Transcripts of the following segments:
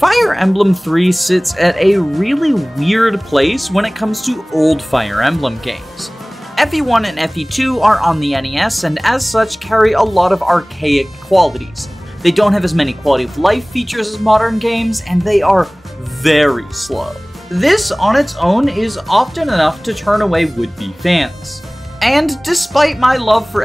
Fire Emblem 3 sits at a really weird place when it comes to old Fire Emblem games. FE1 and FE2 are on the NES and as such carry a lot of archaic qualities. They don't have as many quality of life features as modern games, and they are very slow. This on its own is often enough to turn away would-be fans. And despite my love for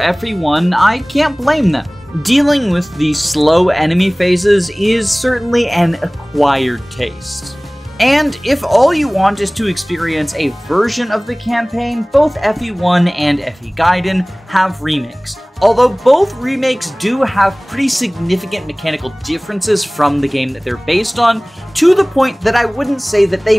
FE1, I can't blame them. Dealing with the slow enemy phases is certainly an acquired taste. And if all you want is to experience a version of the campaign, both FE1 and FE Gaiden have remakes. Although both remakes do have pretty significant mechanical differences from the game that they're based on, to the point that I wouldn't say that they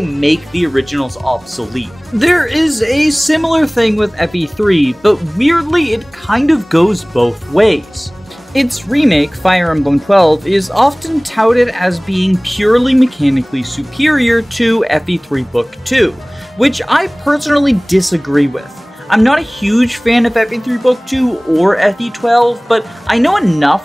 make the originals obsolete. There is a similar thing with FE3, but weirdly it kind of goes both ways. Its remake, Fire Emblem 12, is often touted as being purely mechanically superior to FE3 Book 2, which I personally disagree with. I'm not a huge fan of FE3 Book 2 or FE12, but I know enough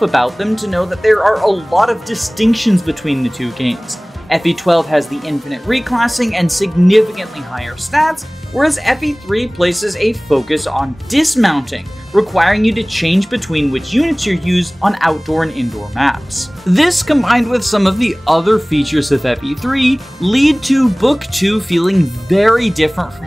about them to know that there are a lot of distinctions between the two games. FE12 has the infinite reclassing and significantly higher stats, whereas FE3 places a focus on dismounting, requiring you to change between which units you use on outdoor and indoor maps. This, combined with some of the other features of FE3, lead to Book 2 feeling very different from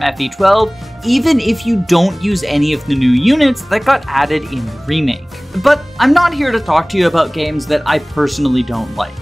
FE12, even if you don't use any of the new units that got added in the remake. But I'm not here to talk to you about games that I personally don't like.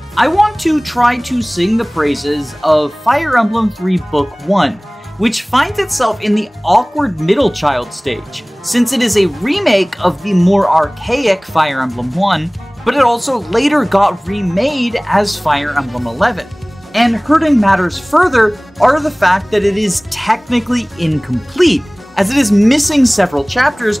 I want to try to sing the praises of Fire Emblem 3 Book 1, which finds itself in the awkward middle child stage, since it is a remake of the more archaic Fire Emblem 1, but it also later got remade as Fire Emblem 11. And hurting matters further are the fact that it is technically incomplete, as it is missing several chapters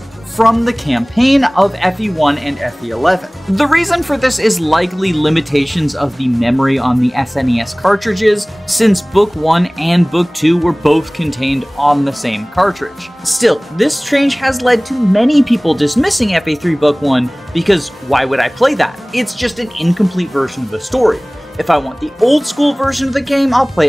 from the campaign of FE1 and FE11. The reason for this is likely limitations of the memory on the SNES cartridges, since Book 1 and Book 2 were both contained on the same cartridge. Still, this change has led to many people dismissing FE3 Book 1 because why would I play that? It's just an incomplete version of the story. If I want the old school version of the game, I'll play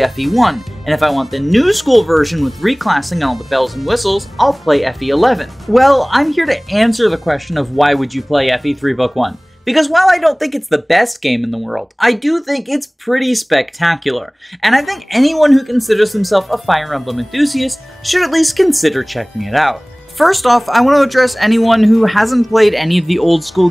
FE1, and if I want the new school version with reclassing and all the bells and whistles, I'll play FE11. Well, I'm here to answer the question of why would you play FE3 Book 1. Because while I don't think it's the best game in the world, I do think it's pretty spectacular, and I think anyone who considers themselves a Fire Emblem enthusiast should at least consider checking it out. First off, I want to address anyone who hasn't played any of the old school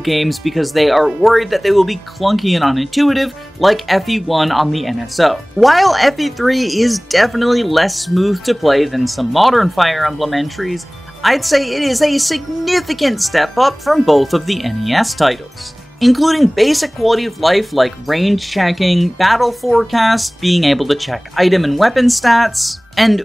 games because they are worried that they will be clunky and unintuitive, like FE1 on the NSO. While FE3 is definitely less smooth to play than some modern Fire Emblem entries, I'd say it is a significant step up from both of the NES titles including basic quality of life like range checking, battle forecasts, being able to check item and weapon stats, and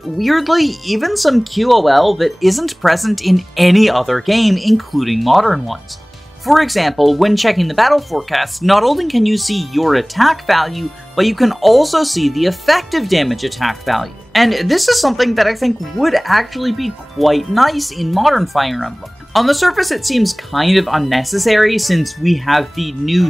weirdly, even some QOL that isn't present in any other game, including modern ones. For example, when checking the battle forecast, not only can you see your attack value, but you can also see the effective damage attack value. And this is something that I think would actually be quite nice in modern Fire Emblem. On the surface, it seems kind of unnecessary since we have the new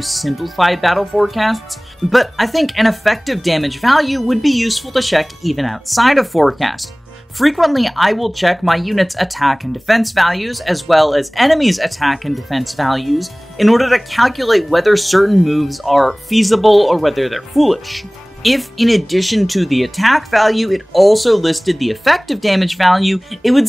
simplified battle forecasts, but I think an effective damage value would be useful to check even outside of forecast. Frequently, I will check my unit's attack and defense values, as well as enemies' attack and defense values, in order to calculate whether certain moves are feasible or whether they're foolish. If, in addition to the attack value, it also listed the effective damage value, it would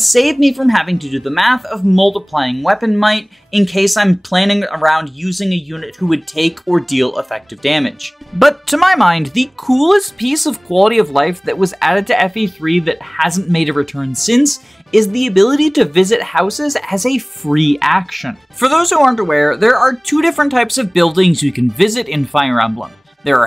save me from having to do the math of multiplying weapon might in case I'm planning around using a unit who would take or deal effective damage. But to my mind, the coolest piece of quality of life that was added to FE3 that hasn't made a return since is the ability to visit houses as a free action. For those who aren't aware, there are two different types of buildings you can visit in Fire Emblem. There are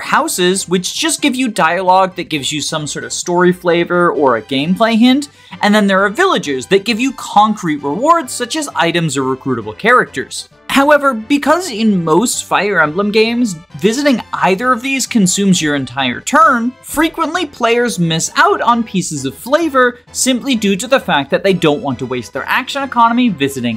houses, which just give you dialogue that gives you some sort of story flavor or a gameplay hint, and then there are villages that give you concrete rewards such as items or recruitable characters. However, because in most Fire Emblem games, visiting either of these consumes your entire turn, frequently players miss out on pieces of flavor simply due to the fact that they don't want to waste their action economy visiting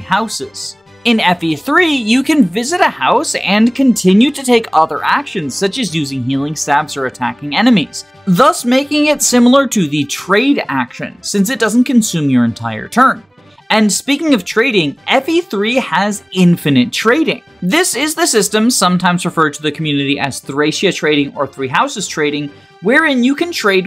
houses. In FE3, you can visit a house and continue to take other actions, such as using healing stabs or attacking enemies, thus making it similar to the trade action, since it doesn't consume your entire turn. And speaking of trading, FE3 has infinite trading. This is the system, sometimes referred to the community as Thracia trading or Three Houses trading, wherein you can trade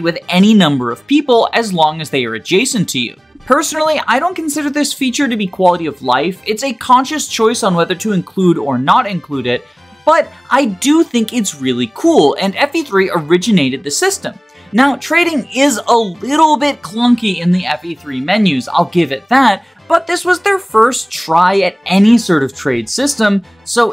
with any number of people as long as they are adjacent to you. Personally, I don't consider this feature to be quality of life. It's a conscious choice on whether to include or not include it, but I do think it's really cool, and FE3 originated the system. Now, trading is a little bit clunky in the FE3 menus, I'll give it that, but this was their first try at any sort of trade system, so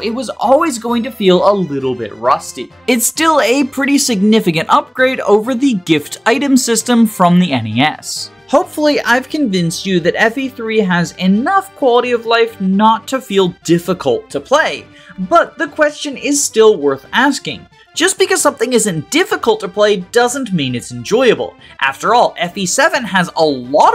it was always going to feel a little bit rusty. It's still a pretty significant upgrade over the gift item system from the NES. Hopefully, I've convinced you that FE3 has enough quality of life not to feel difficult to play, but the question is still worth asking. Just because something isn't difficult to play doesn't mean it's enjoyable. After all, FE7 has a lot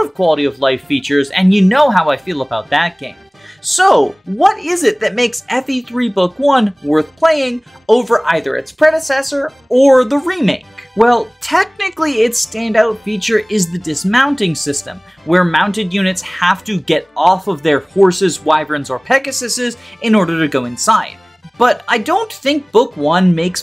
of quality of life features, and you know how I feel about that game. So, what is it that makes FE3 Book 1 worth playing over either its predecessor or the remake? Well, technically its standout feature is the dismounting system, where mounted units have to get off of their horses, wyverns, or pegasuses in order to go inside but I don't think Book 1 makes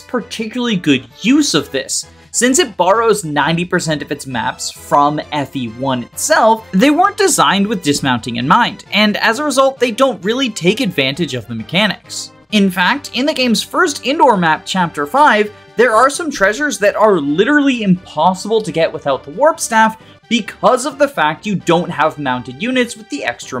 particularly good use of this. Since it borrows 90% of its maps from FE1 itself, they weren't designed with dismounting in mind, and as a result, they don't really take advantage of the mechanics. In fact, in the game's first indoor map, Chapter 5, there are some treasures that are literally impossible to get without the warp staff, because of the fact you don't have mounted units with the extra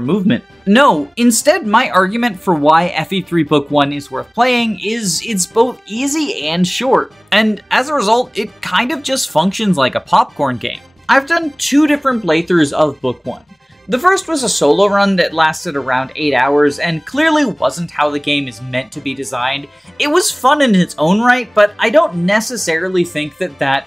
movement. No, instead my argument for why FE3 Book 1 is worth playing is it's both easy and short, and as a result, it kind of just functions like a popcorn game. I've done two different playthroughs of Book 1. The first was a solo run that lasted around 8 hours and clearly wasn't how the game is meant to be designed. It was fun in its own right, but I don't necessarily think that that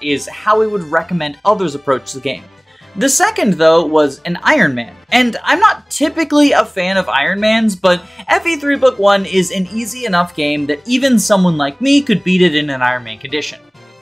is how we would recommend others approach the game. The second, though, was an Iron Man. And I'm not typically a fan of Iron Mans, but FE3 Book 1 is an easy enough game that even someone like me could beat it in an Iron Man condition.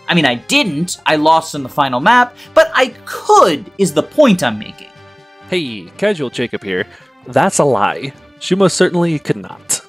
I mean, I didn't, I lost in the final map, but I could, is the point I'm making. Hey, Casual Jacob here. That's a lie. She most certainly could not.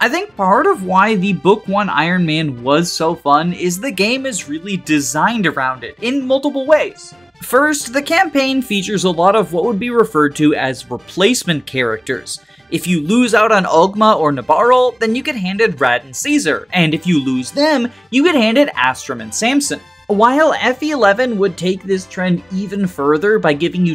I think part of why the Book 1 Iron Man was so fun is the game is really designed around it in multiple ways. First, the campaign features a lot of what would be referred to as replacement characters. If you lose out on Ogma or Nabarl, then you get handed Radd and Caesar, and if you lose them, you get handed Astram and Samson. While FE11 would take this trend even further by giving you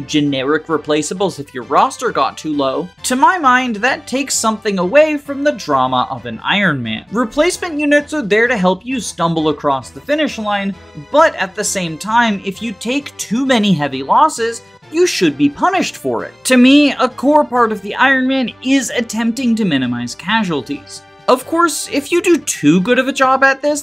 generic replaceables if your roster got too low, to my mind, that takes something away from the drama of an Iron Man. Replacement units are there to help you stumble across the finish line, but at the same time, if you take too many heavy losses, you should be punished for it. To me, a core part of the Iron Man is attempting to minimize casualties. Of course, if you do too good of a job at this,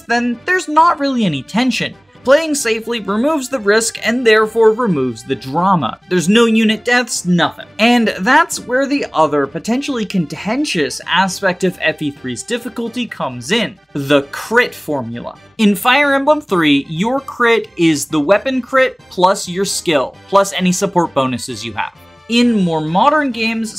then there's not really any tension. Playing safely removes the risk and therefore removes the drama. There's no unit deaths, nothing. And that's where the other, potentially contentious aspect of FE3's difficulty comes in the crit formula. In Fire Emblem 3, your crit is the weapon crit plus your skill, plus any support bonuses you have. In more modern games,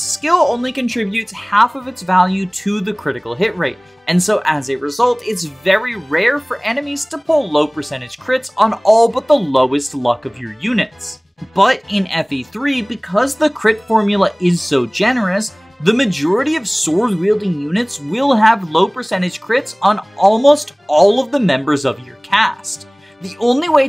skill only contributes half of its value to the critical hit rate, and so as a result, it's very rare for enemies to pull low percentage crits on all but the lowest luck of your units. But in FE3, because the crit formula is so generous, the majority of sword-wielding units will have low percentage crits on almost all of the members of your cast. The only way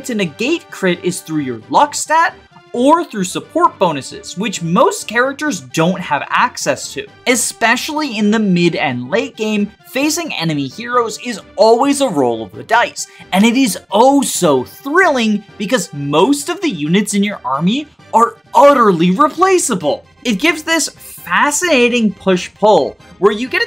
to negate crit is through your luck stat or through support bonuses, which most characters don't have access to. Especially in the mid and late game, facing enemy heroes is always a roll of the dice, and it is oh so thrilling because most of the units in your army are utterly replaceable. It gives this fascinating push-pull, where you get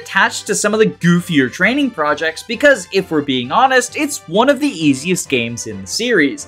attached to some of the goofier training projects because, if we're being honest, it's one of the easiest games in the series.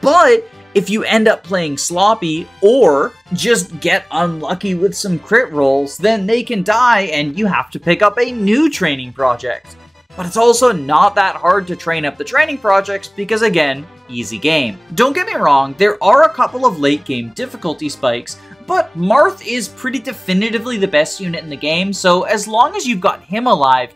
But If you end up playing sloppy or just get unlucky with some crit rolls, then they can die and you have to pick up a new training project. But it's also not that hard to train up the training projects because again, easy game. Don't get me wrong, there are a couple of late game difficulty spikes, but Marth is pretty definitively the best unit in the game, so as long as you've got him alive,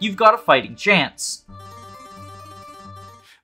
you've got a fighting chance.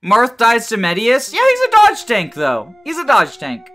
Marth dies to Medius? Yeah, he's a dodge tank, though. He's a dodge tank.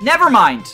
Never mind.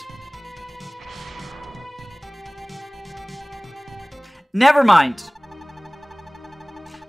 Never mind.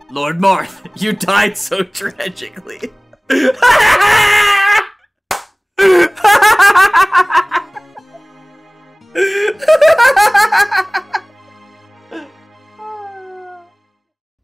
Lord Marth, you died so tragically.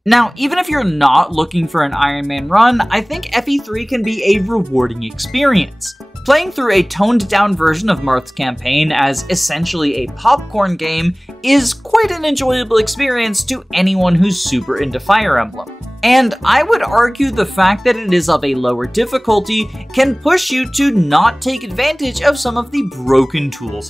Now, even if you're not looking for an Iron Man run, I think FE3 can be a rewarding experience. Playing through a toned down version of Marth's campaign as essentially a popcorn game is quite an enjoyable experience to anyone who's super into Fire Emblem. And I would argue the fact that it is of a lower difficulty can push you to not take advantage of some of the broken tools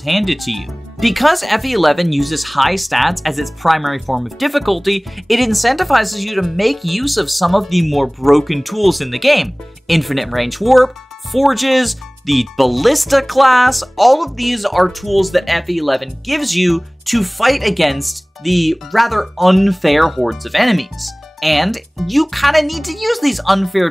handed to you. Because FE11 uses high stats as its primary form of difficulty, it incentivizes you to make use of some of the more broken tools in the game. Infinite range warp, forges, the ballista class, all of these are tools that FE11 gives you to fight against the rather unfair hordes of enemies. And you kind of need to use these unfair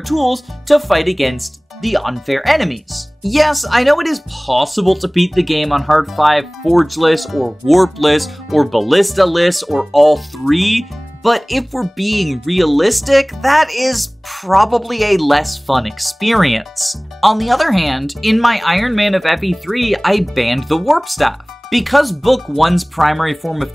tools to fight against the unfair enemies. Yes, I know it is possible to beat the game on Hard 5 Forgeless or Warpless or Ballista-less or all three, but if we're being realistic, that is probably a less fun experience. On the other hand, in my Iron Man of FE3, I banned the Warp Staff. Because Book 1's primary form of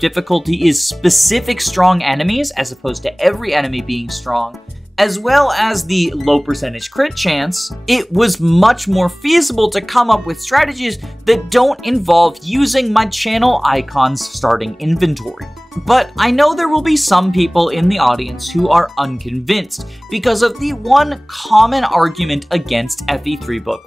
difficulty is specific strong enemies, as opposed to every enemy being strong, as well as the low percentage crit chance, it was much more feasible to come up with strategies that don't involve using my channel icon's starting inventory. But I know there will be some people in the audience who are unconvinced because of the one common argument against FE3 Book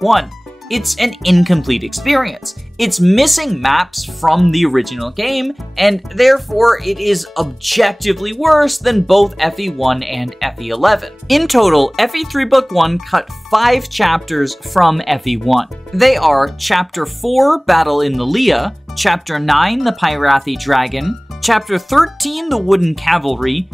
1 it's an incomplete experience. It's missing maps from the original game, and therefore it is objectively worse than both FE1 and FE11. In total, FE3 Book 1 cut 5 chapters from FE1. They are Chapter 4, Battle in the Lea, Chapter 9, The Pyrathi Dragon, Chapter 13, The Wooden Cavalry,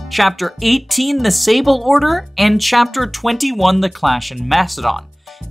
Chapter 18, The Sable Order, and Chapter 21, The Clash in Macedon.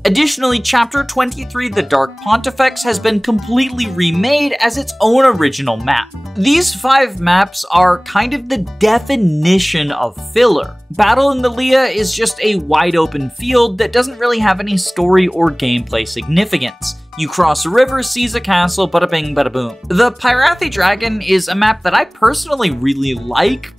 Additionally, Chapter 23, The Dark Pontifex, has been completely remade as its own original map. These five maps are kind of the definition of filler. Battle in the Lea is just a wide open field that doesn't really have any story or gameplay significance. You cross a river, seize a castle, bada bing, bada boom. The Pyrathi Dragon is a map that I personally really like,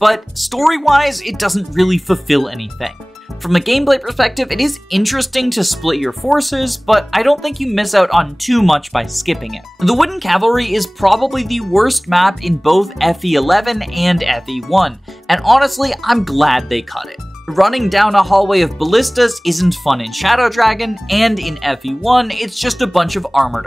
but story-wise, it doesn't really fulfill anything. From a gameplay perspective, it is interesting to split your forces, but I don't think you miss out on too much by skipping it. The Wooden Cavalry is probably the worst map in both FE11 and FE1, and honestly, I'm glad they cut it. Running down a hallway of ballistas isn't fun in Shadow Dragon, and in FE1, it's just a bunch of armored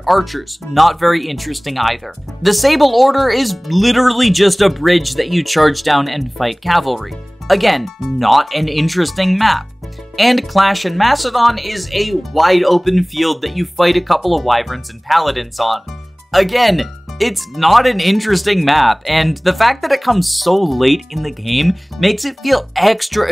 archers. Not very interesting either. The Sable Order is literally just a bridge that you charge down and fight cavalry. Again, not an interesting map. And Clash in Macedon is a wide open field that you fight a couple of wyverns and paladins on. Again, it's not an interesting map, and the fact that it comes so late in the game makes it feel extra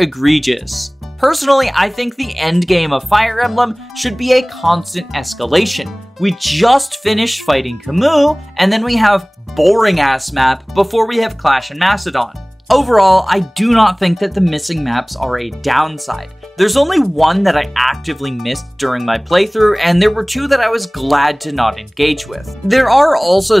egregious. Personally, I think the end game of Fire Emblem should be a constant escalation. We just finished fighting Camus, and then we have boring ass map before we have Clash and Macedon. Overall, I do not think that the missing maps are a downside. There's only one that I actively missed during my playthrough, and there were two that I was glad to not engage with. There are also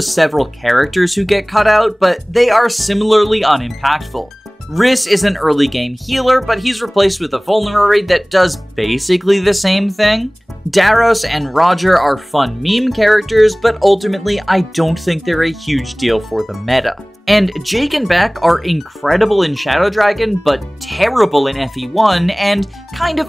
several characters who get cut out, but they are similarly unimpactful. Wrys is an early game healer, but he's replaced with a vulnerary that does basically the same thing. Darros and Roger are fun meme characters, but ultimately I don't think they're a huge deal for the meta. And Jake and Beck are incredible in Shadow Dragon, but terrible in FE1, and kind of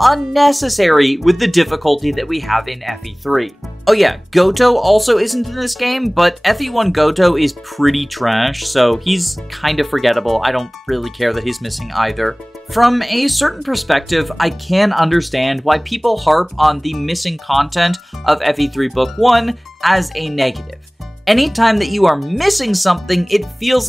unnecessary with the difficulty that we have in FE3. Oh yeah, Gotoh also isn't in this game, but FE1 Gotoh is pretty trash, so he's kind of forgettable. I don't really care that he's missing either. From a certain perspective, I can understand why people harp on the missing content of FE3 Book 1 as a negative. Anytime that you are missing something, it feels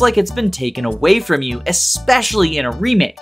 like it's been taken away from you, especially in a remake.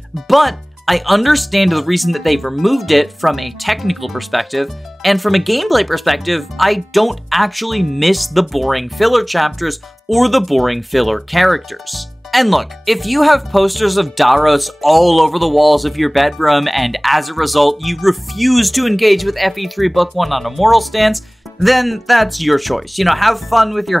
But I understand the reason that they've removed it from a technical perspective, and from a gameplay perspective, I don't actually miss the boring filler chapters or the boring filler characters. And look, if you have posters of Darros all over the walls of your bedroom, and as a result, you refuse to engage with FE3 Book 1 on a moral stance, then that's your choice. You know, have fun with your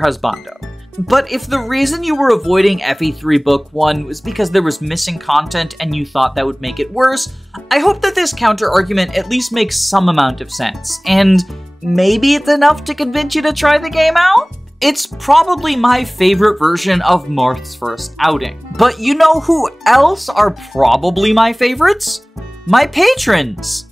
husbando. But if the reason you were avoiding FE3 Book 1 was because there was missing content and you thought that would make it worse, I hope that this counter argument at least makes some amount of sense, and maybe it's enough to convince you to try the game out? It's probably my favorite version of Marth's first outing. But you know who else are probably my favorites? My patrons!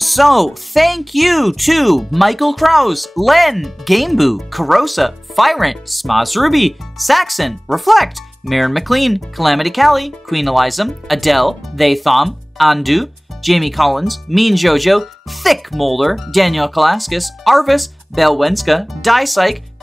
So, thank you to Michael Krause, Len, Gameboo, Carosa, Fyrant, Smaz Ruby, Saxon, Reflect, Marin McLean, Calamity Callie, Queen Eliza, Adele, They Thom, Andu, Jamie Collins, Mean Jojo, Thick Molder, Daniel Kalaskis, Arvis, Bell Wenska, Die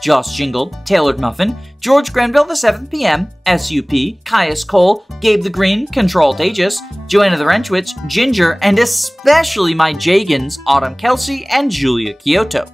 Joss Jingle, Tailored Muffin, George Granville the 7th PM, SUP, Caius Cole, Gabe the Green, Control Tejas, Joanna the Wrenchwitch, Ginger, and especially my Jagens, Autumn Kelsey, and Julia Kyoto.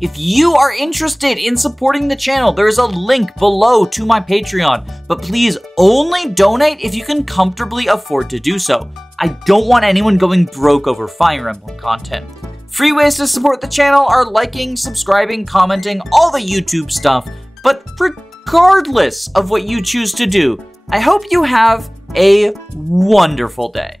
If you are interested in supporting the channel, there is a link below to my Patreon, but please only donate if you can comfortably afford to do so. I don't want anyone going broke over Fire Emblem content. Free ways to support the channel are liking, subscribing, commenting, all the YouTube stuff. But regardless of what you choose to do, I hope you have a wonderful day.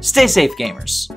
Stay safe, gamers.